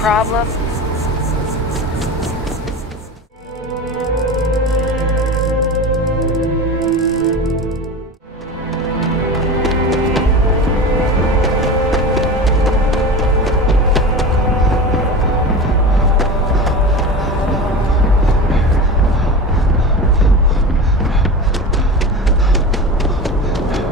problem?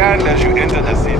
As you enter the city.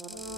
Mm-hmm.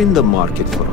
in the market for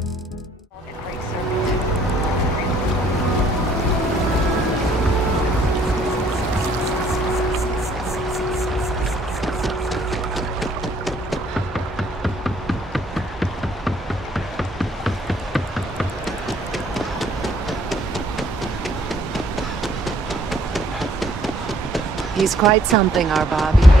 He's quite something, our Bobby.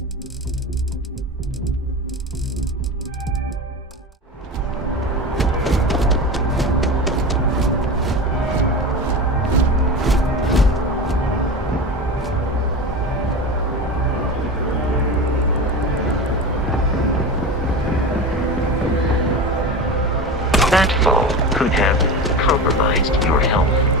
could have compromised your health.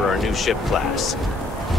for our new ship class.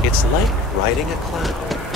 It's like riding a cloud.